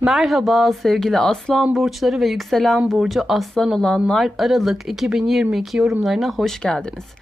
Merhaba sevgili Aslan burçları ve yükselen burcu Aslan olanlar Aralık 2022 yorumlarına hoş geldiniz.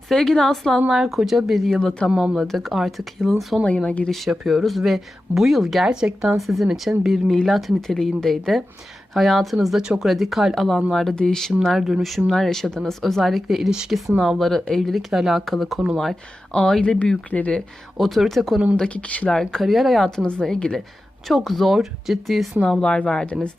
Sevgili aslanlar koca bir yılı tamamladık. Artık yılın son ayına giriş yapıyoruz ve bu yıl gerçekten sizin için bir milat niteliğindeydi. Hayatınızda çok radikal alanlarda değişimler, dönüşümler yaşadınız. Özellikle ilişki sınavları, evlilikle alakalı konular, aile büyükleri, otorite konumundaki kişiler, kariyer hayatınızla ilgili çok zor, ciddi sınavlar verdiniz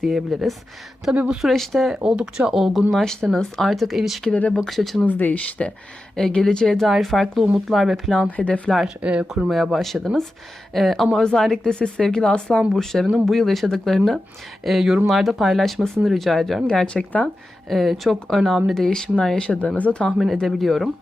diyebiliriz. Tabii bu süreçte oldukça olgunlaştınız. Artık ilişkilere bakış açınız değişti. Ee, geleceğe dair farklı umutlar ve plan, hedefler e, kurmaya başladınız. E, ama özellikle siz sevgili aslan burçlarının bu yıl yaşadıklarını e, yorumlarda paylaşmasını rica ediyorum. Gerçekten e, çok önemli değişimler yaşadığınızı tahmin edebiliyorum.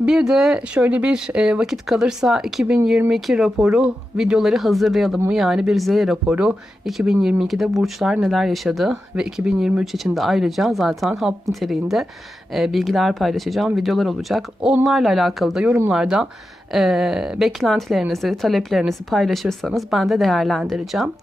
Bir de şöyle bir e, vakit kalırsa 2022 raporu videoları hazırlayalım mı? Yani bir Z raporu 2022'de burçlar neler yaşadı ve 2023 için de ayrıca zaten hap niteliğinde e, bilgiler paylaşacağım videolar olacak. Onlarla alakalı da yorumlarda e, beklentilerinizi, taleplerinizi paylaşırsanız ben de değerlendireceğim.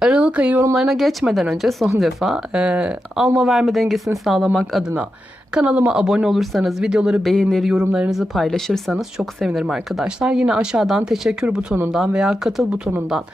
Aralık ayı yorumlarına geçmeden önce son defa alma verme dengesini sağlamak adına kanalıma abone olursanız, videoları beğenir, yorumlarınızı paylaşırsanız çok sevinirim arkadaşlar. Yine aşağıdan teşekkür butonundan veya katıl butonundan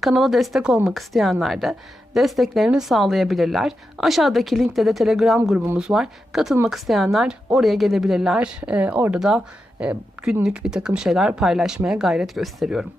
kanala destek olmak isteyenler de desteklerini sağlayabilirler. Aşağıdaki linkte de Telegram grubumuz var. Katılmak isteyenler oraya gelebilirler. E, orada da e, günlük bir takım şeyler paylaşmaya gayret gösteriyorum.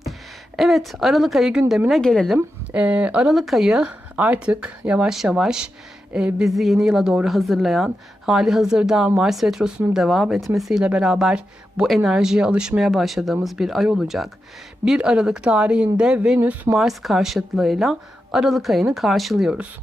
Evet Aralık ayı gündemine gelelim. Ee, Aralık ayı artık yavaş yavaş bizi yeni yıla doğru hazırlayan hali hazırda Mars Retrosu'nun devam etmesiyle beraber bu enerjiye alışmaya başladığımız bir ay olacak. 1 Aralık tarihinde Venüs Mars karşıtlığıyla Aralık ayını karşılıyoruz.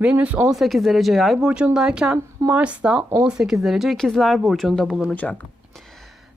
Venüs 18 derece yay burcundayken Mars da 18 derece ikizler burcunda bulunacak.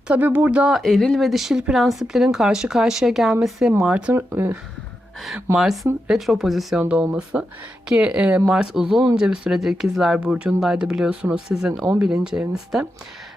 Tabi burada eril ve dişil prensiplerin karşı karşıya gelmesi Mart'ın e, Mars'ın retro pozisyonda olması ki e, Mars uzunca bir süredir ikizler burcundaydı biliyorsunuz sizin 11. evinizde.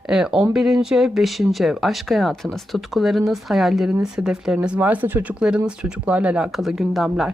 11. Ee, ev, 5. ev, aşk hayatınız, tutkularınız, hayalleriniz, hedefleriniz, varsa çocuklarınız, çocuklarla alakalı gündemler,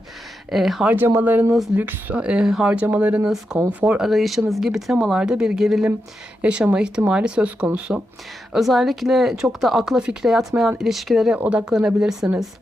e, harcamalarınız, lüks e, harcamalarınız, konfor arayışınız gibi temalarda bir gerilim yaşama ihtimali söz konusu. Özellikle çok da akla fikre yatmayan ilişkilere odaklanabilirsiniz.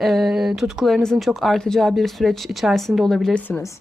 E, tutkularınızın çok artacağı bir süreç içerisinde olabilirsiniz.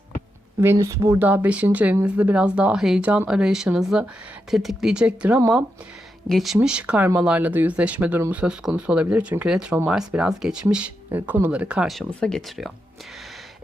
Venüs burada 5. evinizde biraz daha heyecan arayışınızı tetikleyecektir ama geçmiş karmalarla da yüzleşme durumu söz konusu olabilir. Çünkü retro Mars biraz geçmiş e, konuları karşımıza getiriyor.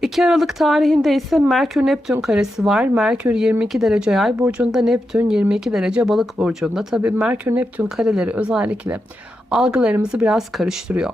2 Aralık tarihinde ise Merkür Neptün karesi var. Merkür 22 derece yay burcunda, Neptün 22 derece balık burcunda. Tabii Merkür Neptün kareleri özellikle algılarımızı biraz karıştırıyor.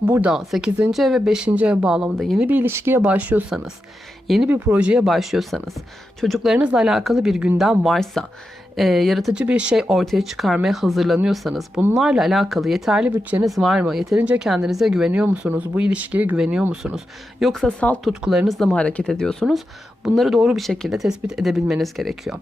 Burada 8. ev ve 5. ev bağlamında yeni bir ilişkiye başlıyorsanız, yeni bir projeye başlıyorsanız, çocuklarınızla alakalı bir gündem varsa, e, yaratıcı bir şey ortaya çıkarmaya hazırlanıyorsanız, bunlarla alakalı yeterli bütçeniz var mı? Yeterince kendinize güveniyor musunuz? Bu ilişkiye güveniyor musunuz? Yoksa salt tutkularınızla mı hareket ediyorsunuz? Bunları doğru bir şekilde tespit edebilmeniz gerekiyor.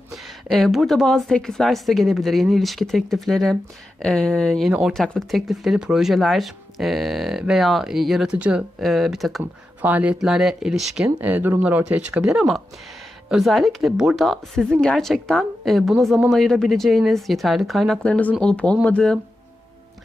E, burada bazı teklifler size gelebilir. Yeni ilişki teklifleri, e, yeni ortaklık teklifleri, projeler, e, veya yaratıcı e, bir takım faaliyetlere ilişkin e, durumlar ortaya çıkabilir ama özellikle burada sizin gerçekten buna zaman ayırabileceğiniz, yeterli kaynaklarınızın olup olmadığı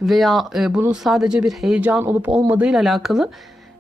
veya bunun sadece bir heyecan olup olmadığı ile alakalı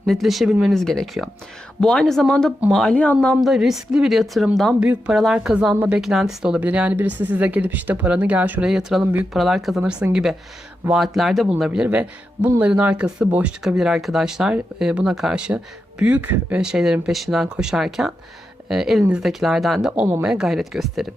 netleşebilmeniz gerekiyor. Bu aynı zamanda mali anlamda riskli bir yatırımdan büyük paralar kazanma beklentisi de olabilir. Yani birisi size gelip işte paranı gel şuraya yatıralım büyük paralar kazanırsın gibi vaatlerde bulunabilir ve bunların arkası boş çıkabilir arkadaşlar. E, buna karşı büyük e, şeylerin peşinden koşarken e, elinizdekilerden de olmamaya gayret gösterin.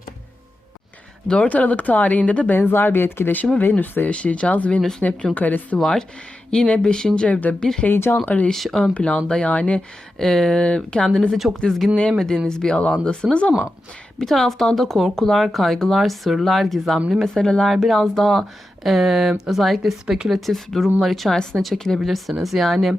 4 Aralık tarihinde de benzer bir etkileşimi Venüs'le yaşayacağız. Venüs Neptün karesi var. Yine 5. evde bir heyecan arayışı ön planda. Yani e, kendinizi çok dizginleyemediğiniz bir alandasınız ama bir taraftan da korkular, kaygılar, sırlar, gizemli meseleler biraz daha e, özellikle spekülatif durumlar içerisine çekilebilirsiniz. Yani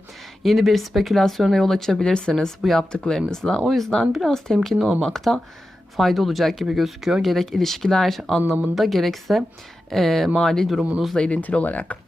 yeni bir spekülasyona yol açabilirsiniz bu yaptıklarınızla. O yüzden biraz temkinli olmakta fayda olacak gibi gözüküyor. Gerek ilişkiler anlamında gerekse e, mali durumunuzla ilintili olarak.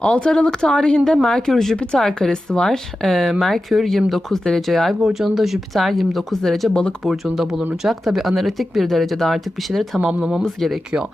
6 Aralık tarihinde Merkür Jüpiter karesi var. Ee, Merkür 29 derece yay burcunda, Jüpiter 29 derece balık burcunda bulunacak. Tabi analitik bir derecede artık bir şeyleri tamamlamamız gerekiyor.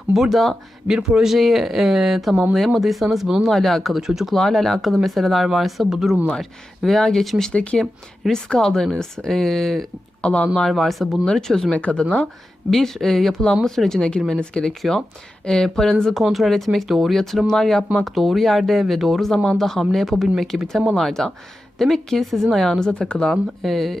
Burada bir projeyi e, tamamlayamadıysanız bununla alakalı, çocuklarla alakalı meseleler varsa bu durumlar veya geçmişteki risk aldığınız e, alanlar varsa bunları çözmek adına bir e, yapılanma sürecine girmeniz gerekiyor. E, paranızı kontrol etmek, doğru yatırımlar yapmak, doğru yerde ve doğru zamanda hamle yapabilmek gibi temalarda demek ki sizin ayağınıza takılan, e,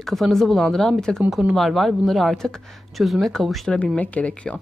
kafanızı bulandıran bir takım konular var. Bunları artık çözüme kavuşturabilmek gerekiyor.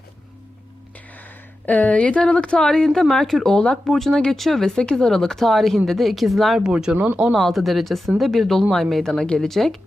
7 Aralık tarihinde Merkür Oğlak Burcu'na geçiyor ve 8 Aralık tarihinde de İkizler Burcu'nun 16 derecesinde bir dolunay meydana gelecek.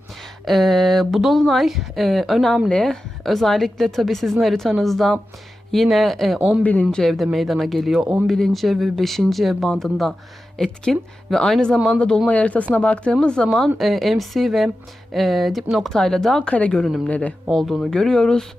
Ee, bu dolunay e, önemli. Özellikle tabii sizin haritanızda yine 11. E, evde meydana geliyor. 11. ev ve 5. ev bandında etkin ve aynı zamanda dolunay haritasına baktığımız zaman e, MC ve e, dip noktayla da kare görünümleri olduğunu görüyoruz.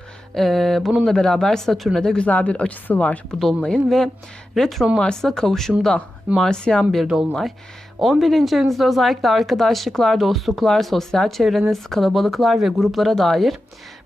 Bununla beraber Satürn'e de güzel bir açısı var bu dolunayın ve retro Mars'la kavuşumda Marsiyen bir dolunay. 11. evinizde özellikle arkadaşlıklar, dostluklar, sosyal çevreniz, kalabalıklar ve gruplara dair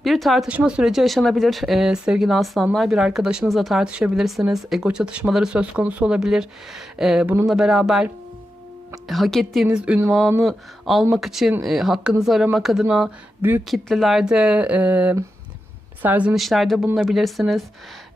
bir tartışma süreci yaşanabilir. Ee, sevgili aslanlar bir arkadaşınızla tartışabilirsiniz. Ego çatışmaları söz konusu olabilir. Ee, bununla beraber hak ettiğiniz ünvanı almak için e, hakkınızı aramak adına büyük kitlelerde e, serzenişlerde bulunabilirsiniz.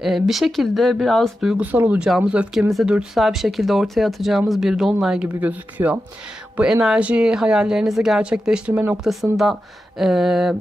E, bir şekilde biraz duygusal olacağımız, öfkemizi dürtüsel bir şekilde ortaya atacağımız bir dolunay gibi gözüküyor. Bu enerjiyi hayallerinizi gerçekleştirme noktasında e,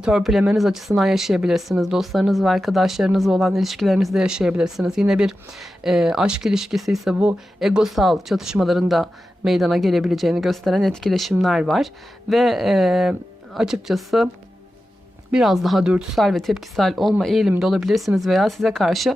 törpülemeniz açısından yaşayabilirsiniz. Dostlarınız ve arkadaşlarınızla olan ilişkilerinizde yaşayabilirsiniz. Yine bir e, aşk ilişkisi ise bu egosal çatışmalarında meydana gelebileceğini gösteren etkileşimler var. Ve e, açıkçası biraz daha dürtüsel ve tepkisel olma eğiliminde olabilirsiniz veya size karşı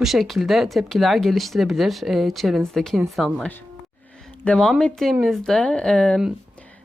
bu şekilde tepkiler geliştirebilir e, çevrenizdeki insanlar. Devam ettiğimizde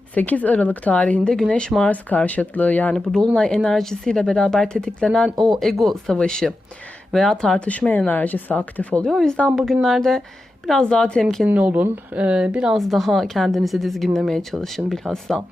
8 Aralık tarihinde Güneş Mars karşıtlığı yani bu dolunay enerjisiyle beraber tetiklenen o ego savaşı veya tartışma enerjisi aktif oluyor. O yüzden bugünlerde biraz daha temkinli olun. Biraz daha kendinizi dizginlemeye çalışın bilhassa.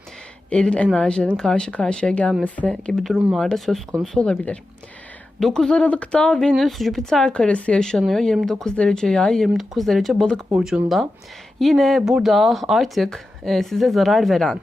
Eril enerjilerin karşı karşıya gelmesi gibi durumlarda söz konusu olabilir. 9 Aralık'ta Venüs Jüpiter karesi yaşanıyor. 29 derece yay, 29 derece balık burcunda. Yine burada artık e, size zarar veren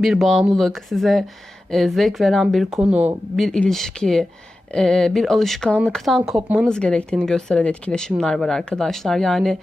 bir bağımlılık, size e, zevk veren bir konu, bir ilişki, e, bir alışkanlıktan kopmanız gerektiğini gösteren etkileşimler var arkadaşlar. Yani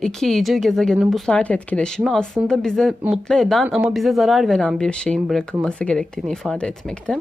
iki iyice gezegenin bu sert etkileşimi aslında bize mutlu eden ama bize zarar veren bir şeyin bırakılması gerektiğini ifade etmekte.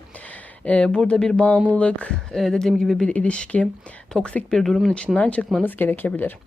Ee, burada bir bağımlılık, e, dediğim gibi bir ilişki, toksik bir durumun içinden çıkmanız gerekebilir.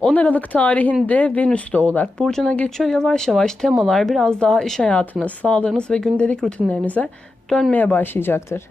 10 Aralık tarihinde Venüs de Oğlak Burcu'na geçiyor. Yavaş yavaş temalar biraz daha iş hayatınız, sağlığınız ve gündelik rutinlerinize dönmeye başlayacaktır.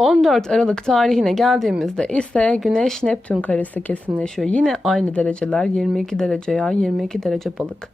14 Aralık tarihine geldiğimizde ise Güneş Neptün karesi kesinleşiyor. Yine aynı dereceler 22 derece yay 22 derece balık.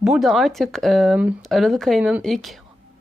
Burada artık e, Aralık ayının ilk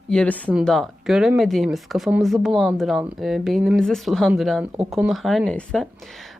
yarısında göremediğimiz, kafamızı bulandıran, e, beynimizi sulandıran o konu her neyse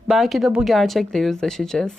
belki de bu gerçekle yüzleşeceğiz.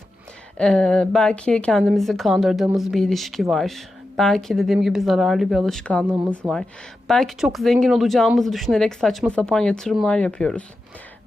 E, belki kendimizi kandırdığımız bir ilişki var. Belki dediğim gibi zararlı bir alışkanlığımız var. Belki çok zengin olacağımızı düşünerek saçma sapan yatırımlar yapıyoruz.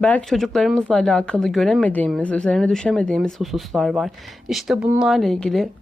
Belki çocuklarımızla alakalı göremediğimiz, üzerine düşemediğimiz hususlar var. İşte bunlarla ilgili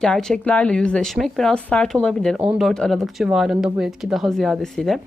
gerçeklerle yüzleşmek biraz sert olabilir. 14 Aralık civarında bu etki daha ziyadesiyle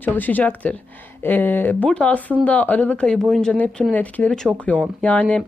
çalışacaktır. Ee, burada aslında Aralık ayı boyunca Neptün'ün etkileri çok yoğun. Yani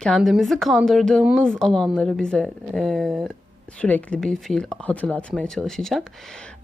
kendimizi kandırdığımız alanları bize e, sürekli bir fiil hatırlatmaya çalışacak.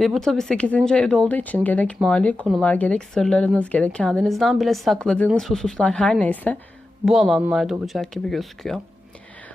Ve bu tabi 8. evde olduğu için gerek mali konular, gerek sırlarınız, gerek kendinizden bile sakladığınız hususlar her neyse bu alanlarda olacak gibi gözüküyor.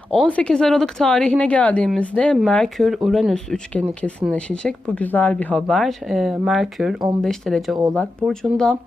18 Aralık tarihine geldiğimizde Merkür-Uranüs üçgeni kesinleşecek. Bu güzel bir haber. Ee, Merkür 15 derece Oğlak Burcu'nda.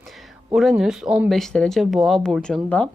Uranüs 15 derece Boğa Burcu'nda.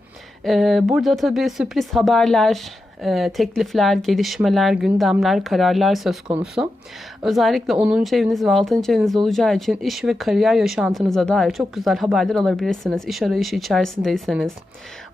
Ee, burada tabii sürpriz haberler, e, teklifler, gelişmeler, gündemler, kararlar söz konusu. Özellikle 10. eviniz ve 6. eviniz olacağı için iş ve kariyer yaşantınıza dair çok güzel haberler alabilirsiniz. İş arayışı içerisindeyseniz,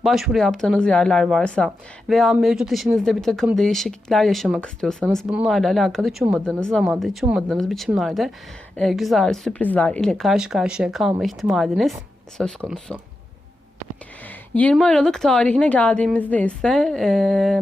başvuru yaptığınız yerler varsa veya mevcut işinizde bir takım değişiklikler yaşamak istiyorsanız bunlarla alakalı hiç ummadığınız zamanda, hiç ummadığınız biçimlerde e, güzel sürprizler ile karşı karşıya kalma ihtimaliniz söz konusu. 20 Aralık tarihine geldiğimizde ise e,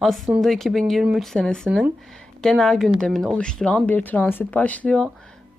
aslında 2023 senesinin genel gündemini oluşturan bir transit başlıyor.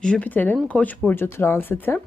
Jüpiter'in Koç burcu transiti.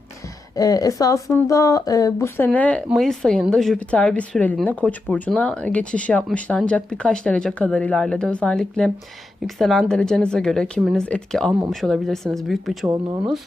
E, esasında e, bu sene Mayıs ayında Jüpiter bir süreliğine Koç burcuna geçiş yapmıştı ancak birkaç derece kadar ilerledi. Özellikle yükselen derecenize göre kiminiz etki almamış olabilirsiniz büyük bir çoğunluğunuz.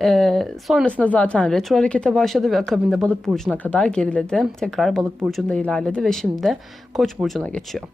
Ee, sonrasında zaten retro harekete başladı ve akabinde balık burcuna kadar geriledi. Tekrar balık burcunda ilerledi ve şimdi koç burcuna geçiyor.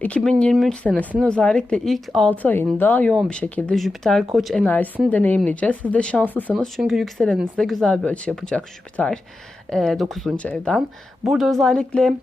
2023 senesinin özellikle ilk 6 ayında yoğun bir şekilde Jüpiter koç enerjisini deneyimleyeceğiz. Siz de şanslısınız çünkü yükselenizde güzel bir açı yapacak Jüpiter 9. evden. Burada özellikle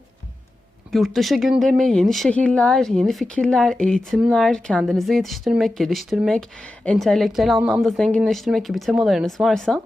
Yurt dışı gündemi, yeni şehirler, yeni fikirler, eğitimler, kendinizi yetiştirmek, geliştirmek, entelektüel anlamda zenginleştirmek gibi temalarınız varsa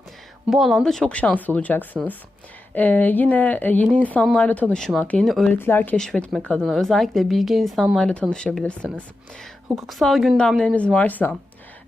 bu alanda çok şanslı olacaksınız. Ee, yine yeni insanlarla tanışmak, yeni öğretiler keşfetmek adına özellikle bilgi insanlarla tanışabilirsiniz. Hukuksal gündemleriniz varsa,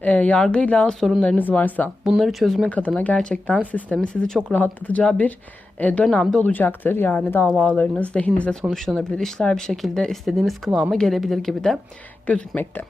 e, yargıyla sorunlarınız varsa bunları çözmek adına gerçekten sistemin sizi çok rahatlatacağı bir e, dönemde olacaktır. Yani davalarınız lehinize sonuçlanabilir. İşler bir şekilde istediğiniz kıvama gelebilir gibi de gözükmekte.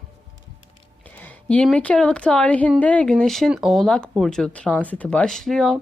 22 Aralık tarihinde Güneş'in Oğlak Burcu transiti başlıyor.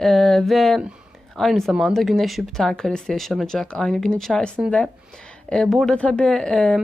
Ee, ve aynı zamanda Güneş Jüpiter karesi yaşanacak aynı gün içerisinde. Ee, burada tabi e,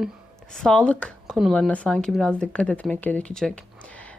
sağlık konularına sanki biraz dikkat etmek gerekecek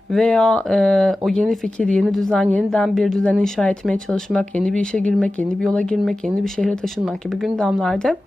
veya e, o yeni fikir, yeni düzen, yeniden bir düzen inşa etmeye çalışmak, yeni bir işe girmek, yeni bir yola girmek, yeni bir şehre taşınmak gibi gündemlerde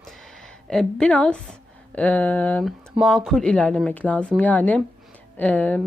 e, biraz e, makul ilerlemek lazım. Yani e,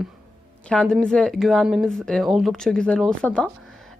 kendimize güvenmemiz e, oldukça güzel olsa da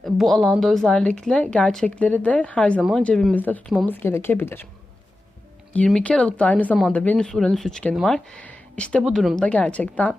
bu alanda özellikle gerçekleri de her zaman cebimizde tutmamız gerekebilir. 22 Aralık'ta aynı zamanda Venüs-Uranüs üçgeni var. İşte bu durumda gerçekten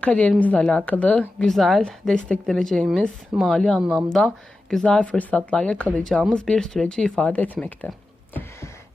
kariyerimizle alakalı güzel destekleneceğimiz mali anlamda güzel fırsatlar yakalayacağımız bir süreci ifade etmekte.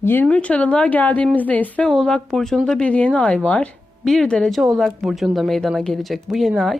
23 Aralık'a geldiğimizde ise Oğlak Burcu'nda bir yeni ay var. 1 derece Oğlak Burcu'nda meydana gelecek bu yeni ay.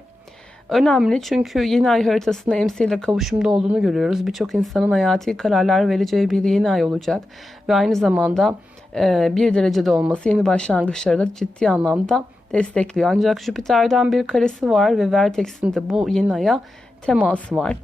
Önemli çünkü yeni ay haritasında MC ile kavuşumda olduğunu görüyoruz. Birçok insanın hayati kararlar vereceği bir yeni ay olacak. Ve aynı zamanda e, bir derecede olması yeni başlangıçları da ciddi anlamda destekliyor. Ancak Jüpiter'den bir karesi var ve Vertex'in de bu yeni aya teması var.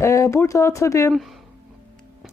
E, burada tabii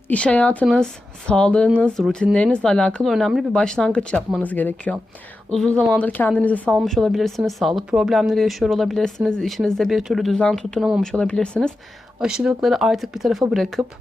iş hayatınız, sağlığınız, rutinlerinizle alakalı önemli bir başlangıç yapmanız gerekiyor. Uzun zamandır kendinizi salmış olabilirsiniz. Sağlık problemleri yaşıyor olabilirsiniz. İşinizde bir türlü düzen tutunamamış olabilirsiniz. Aşırılıkları artık bir tarafa bırakıp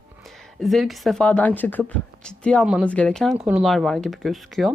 zevki sefadan çıkıp ciddiye almanız gereken konular var gibi gözüküyor.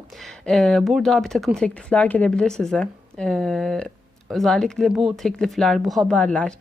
Ee, burada bir takım teklifler gelebilir size. Ee, özellikle bu teklifler, bu haberler,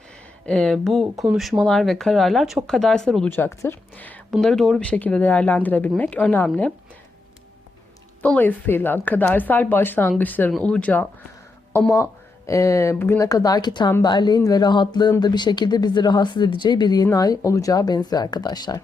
e, bu konuşmalar ve kararlar çok kadersel olacaktır. Bunları doğru bir şekilde değerlendirebilmek önemli. Dolayısıyla kadersel başlangıçların olacağı ama e, bugüne kadarki tembelliğin ve rahatlığın da bir şekilde bizi rahatsız edeceği bir yeni ay olacağı benziyor arkadaşlar.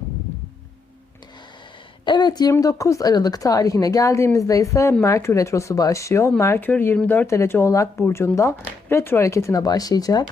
Evet 29 Aralık tarihine geldiğimizde ise Merkür Retrosu başlıyor. Merkür 24 derece Oğlak Burcu'nda retro hareketine başlayacak.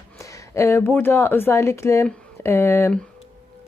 Ee, burada özellikle e,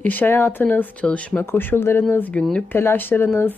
iş hayatınız, çalışma koşullarınız, günlük telaşlarınız,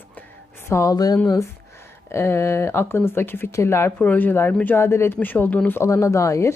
sağlığınız, e, aklınızdaki fikirler, projeler, mücadele etmiş olduğunuz alana dair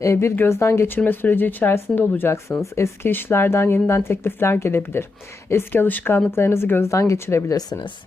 bir gözden geçirme süreci içerisinde olacaksınız. Eski işlerden yeniden teklifler gelebilir. Eski alışkanlıklarınızı gözden geçirebilirsiniz.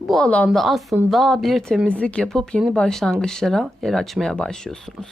Bu alanda aslında bir temizlik yapıp yeni başlangıçlara yer açmaya başlıyorsunuz.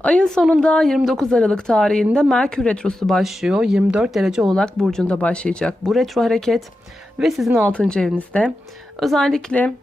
Ayın sonunda 29 Aralık tarihinde Merkür Retrosu başlıyor. 24 derece Oğlak Burcu'nda başlayacak bu retro hareket ve sizin 6. evinizde. Özellikle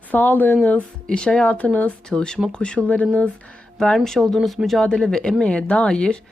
sağlığınız, iş hayatınız, çalışma koşullarınız, vermiş olduğunuz mücadele ve emeğe dair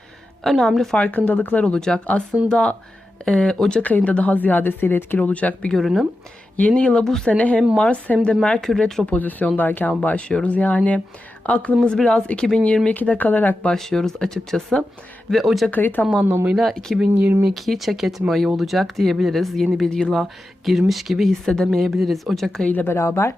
önemli farkındalıklar olacak. Aslında Ee, Ocak ayında daha ziyadesiyle etkili olacak bir görünüm. Yeni yıla bu sene hem Mars hem de Merkür retro pozisyondayken başlıyoruz. Yani aklımız biraz 2022'de kalarak başlıyoruz açıkçası. Ve Ocak ayı tam anlamıyla 2022'yi çek etme ayı olacak diyebiliriz. Yeni bir yıla girmiş gibi hissedemeyebiliriz Ocak ayı ile beraber.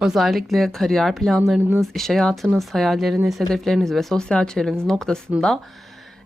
Özellikle kariyer planlarınız, iş hayatınız, hayalleriniz, hedefleriniz ve sosyal çevreniz noktasında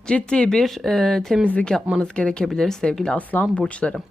ciddi bir e, temizlik yapmanız gerekebilir sevgili aslan burçlarım.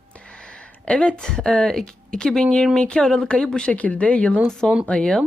Evet, e, ik- 2022 Aralık ayı bu şekilde. Yılın son ayı.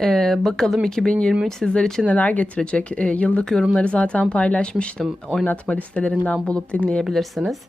E, bakalım 2023 sizler için neler getirecek. E, yıllık yorumları zaten paylaşmıştım. Oynatma listelerinden bulup dinleyebilirsiniz.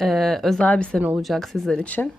E, özel bir sene olacak sizler için.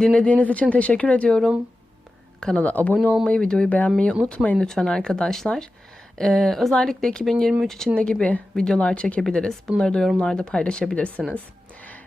Dinlediğiniz için teşekkür ediyorum. Kanala abone olmayı, videoyu beğenmeyi unutmayın lütfen arkadaşlar. Ee, özellikle 2023 için ne gibi videolar çekebiliriz? Bunları da yorumlarda paylaşabilirsiniz.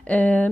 Ee,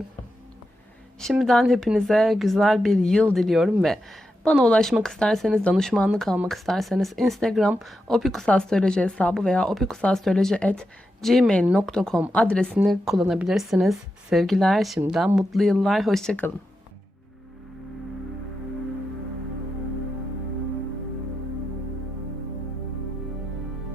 şimdiden hepinize güzel bir yıl diliyorum ve bana ulaşmak isterseniz, danışmanlık almak isterseniz Instagram opikusastroloji hesabı veya opikusastroloji.gmail.com adresini kullanabilirsiniz. Sevgiler şimdiden mutlu yıllar, hoşçakalın.